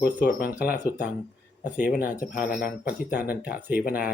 บทสวดมังคละสุตัง อเสวนาจะพาลานังปันทิตานันจะเสวนา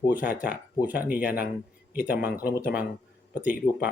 ปูชาจะปูชนียานัง อิตมังคลมุตมัง ปฏิรูปะ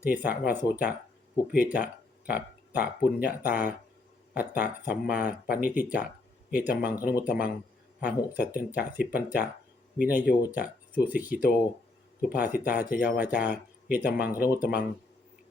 เทสะวาโสจะปุเพจะกับตะปุญญาตา อัตตะสัมมาปณิติจะเอตมังคลมุตมังพาหุสัจจัญจะสิปัญจะวินโยจะสุสิกิโตสุภาสิตาจยาวาจา เอตมังคลมุตตมัง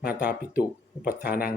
มาตาปิตุ อุปัฏฐานัง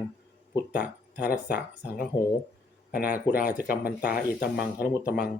ปุตตะทารัสสะสังฆโห อนาคุราจะกัมมันตาเอตมังคลมุตตมัง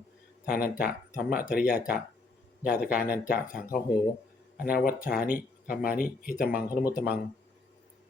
ทานันจะธรรมะจริยาจะญาตการนันจะสังฆโหอนาวัชชานิกรรมานิเอตมังคลมุตตมัง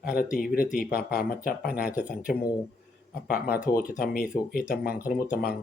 อารติวิรติปาปามัจจะปานาจะสัญชโมอปะมาโทจะธรรมีสุเอตมังคลมุตตมัง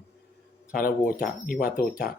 คารโวจะนิวาโตจะ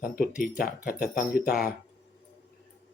สันตุติจะกัจจตัญยุตา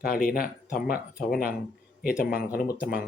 กาเลนะธรรมะสวนัง เอตมังคลมุตตมัง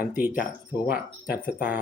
ขันติจะโสวะจัตสตา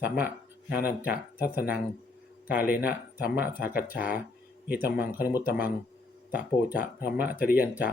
สัมมะนานันจะทัสนัง กาเลนะธรรมะสากัจฉาเอตมังคลมุตตมังตะโปจะพรหมจริยันจะ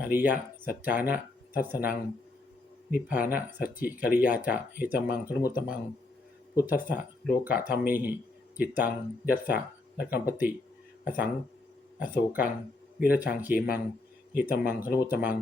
อริยะสัจจานะทัสนัง นิพพานะสัจจิกริยาจะเอตมังคลมุตตมัง พุทธะโลกะธรรมเมหิ จิตตัง ยัสสะละกัมปติ อสัง อโศกัง วิรชังเขมังเอตมังคลมุตตมัง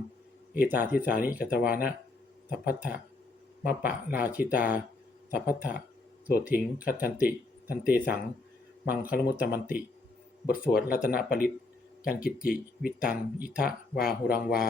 เอตาทิสานิกัตวานะ สัพพัทธะมะปะราชิตาสัพพัทธะโสถิงคัจจันติทันเตสัง มังคลมุตตมันติ บทสวดรัตนปริตยังกิจจิ วิตัง อิทะวาหุรังวา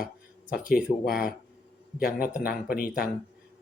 สักเคสุวา ยังรัตนังปณีตัง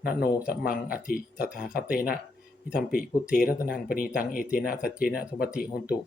นโนสมังอธิตถาคเตนะอิทัมปิพุทเทรัตนังปณีตัง เอเตนะสัจเจนะสมปติโหนตุ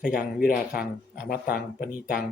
ขยังวิราคัง อมตังปณีตัง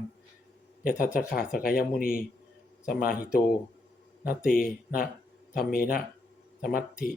ยทัจขาสกายมุนี สมาหิโต นเต นะ ธรรมเมนะสมัตถิ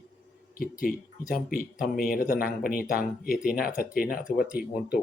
กิจจิอิทัมปิธรรมเมรัตนังปณีตัง เอเตนะสัจเจนะสุวัติโหนตุ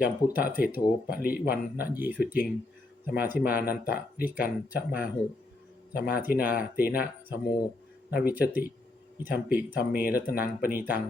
ยัมพุทธเศโถปริวันนยีสุจริง สมาธิมานันตะลิกันชะมาหุสมาธินาเตนะสโมนวิจติ อิทัมปิธรรมเมรัตนังปณีตัง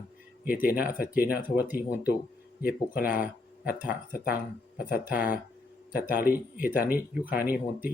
เอเตนะสัจเจนะสวัตถิโหนตุ เยปุคลาอัฏฐสตังปัสสัทธาจัตตาริเอตานิยุคานิโหนติ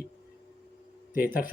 เตทัค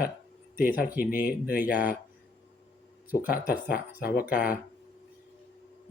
เตทัคขีเนเนยยา สุขตัสสะสาวกา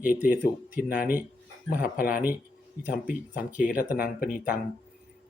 เอเตสุทินนานิ มหาพลานิ อิทัมปิ สังเครัตนังปณีตัง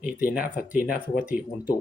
เอเตนะสัจเจนะสุวัติโหนตุ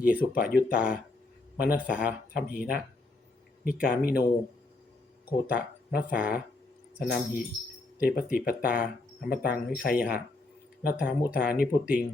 เยสุปายุตตามนัสสาทัมหีนะ นิกามิโน โคตะนัสสา สนามหิ เตปติปตาอมตังวิชัยหะรัตามุทานิพุติง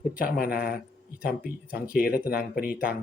พุทธมานา อิทัมปิสังเครัตนังปณีตัง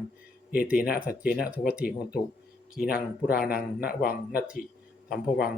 เอเตนะสัจเจนะสุวัติโหนตุขีนังปุรานังณวังนัตถิสัมภวัง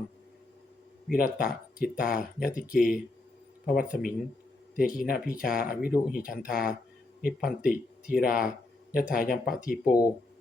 วิรตะจิตตายติเกพระวัสมิง เตคีนาพิชา อวิรุหิชันธานิพันติ ทีรายถายัมปะทีโป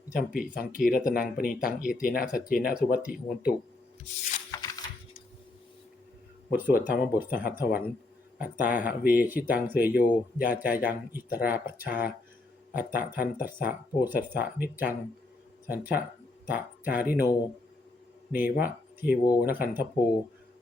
วิชัมปิสังกีรัตนังปณีตัง เอเตนะสัจเจนะสุวัติโหนตุ บทสวดธรรมบทสหัสถวัน อัตตาหะเวชิตังเสยโย ยาจายัง อิตราปัชชา อัตตะทันตัสสะโพสัสสะนิจจัง สัญชะตะจาริโน เนวะเทโวนคันทโพ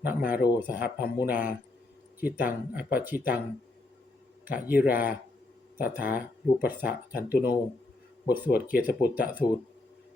นมาโรสหพัมมุนา ชิตังอปชิตังกะยิราตถารูปัสสะฉันตุโน บทสวดเกียรติปุตตะสูตร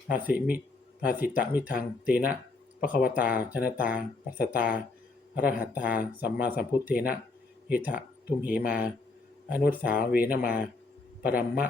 ภาสิมิภาสิตะมิทัง เตนะปะควตาชนตา ปัสสตาอรหัตตา สัมมาสัมพุทเทนะ เอทะตุมเหมา อนุสาเวนมา ปรัมมะ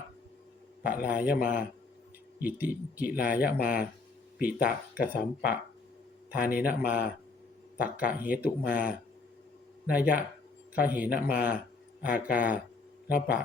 ปะลายมา อิติกิลายมา ปิตะกสัมปะ ทาเนนมา ตักกะเหตุมานายะคาเหนมา อากาลปะ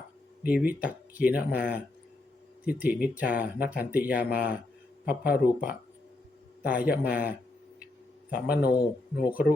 ดีวิตักขีนมา ทิฏฐินิจานักขันติยามาพัพพารูปะ ตายะมาสัมมโน โนครุ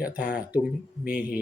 ยะธาตุมเมเห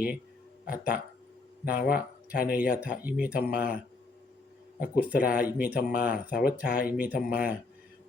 อัตะนาวะชาเนยถะอิเมธรรมาอกุศลาอิเมธรรมา สาวัชชาอิเมธรรมา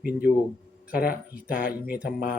วินยูคระหิตาอิเมธรรมา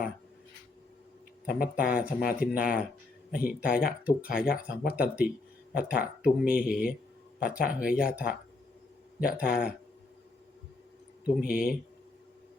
ธรรมตาสมาทินาอหิตายะทุกขายะสังวัตตันติ อัฏฐตุมเมเหปัจฉะเหยยะทะยะธาตุมเห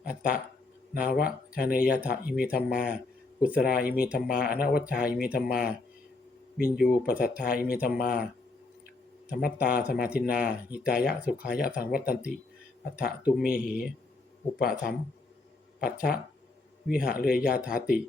อัตตนาวะชาเนยถะอิเมธรรมา กุศลาอิเมธรรมา อนวัชชาอิเมธรรมา วินยูปัสสัทธาอิเมธรรมา ธรรมตาสมาทินา หิตายะสุขายะสังวัตตันติ อัฏฐตุมเมเหอุปสัมปัชชะวิหะเรยาถาติ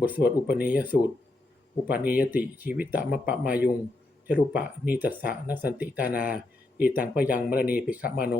บทสวดอุปนิยสูตร อุปนิยติ ชีวิตะมะปะมายุงจรุปะนีตัสสะนสันติตานาเอตังปยังมรณีปิขมาโน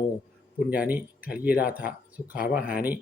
ปุญญานิกัลยิราทะสุขาวหานิ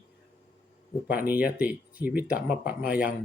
อุปนิยติ ชีวิตะมะปะมายัง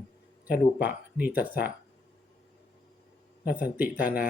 จรุปะนีตัสสะนสันติตานา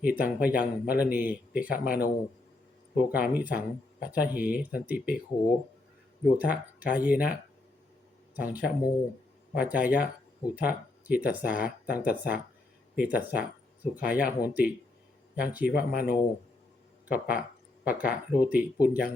เอตังพยังมรณีเปขมาโนโลกามิสัง ปัจจเหสันติเปโขโยทะกายเยนะสังชะโมวาจายะหุทะจิตตสสาตังตัสสะเปตัสสะสุขายะโหนติ ยังชีวะมาโนกปะปะกะโรติปุญญัง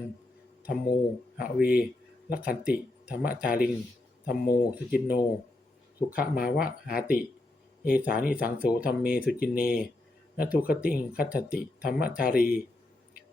ธรรมโมหะเวลักขันติ ธรรมจาริงธรรมโม สุจินโน สุขมาวะหาติ เอสานิสังโสธรรมเมสุจินเนนตุคติงคัจจติ ธรรมจารี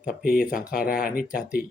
สัพเพสังขารานิจจติ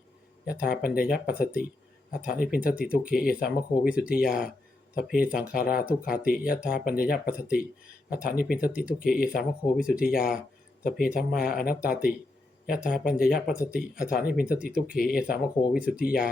ยถาปัญญยปัสสติอัฏฐานิพินสติทุกเขเอสามโควิสุทธิยาสัพเพสังขาราทุกขาติยถาปัญญยปัสสติอัฏฐานิพินสติทุกเขเอสามโควิสุทธิยาสัพเพธรรมาอนัตตาติยถาปัญญยปัสสติอัฏฐานิพินสติทุกเขเอสามโควิสุทธิยา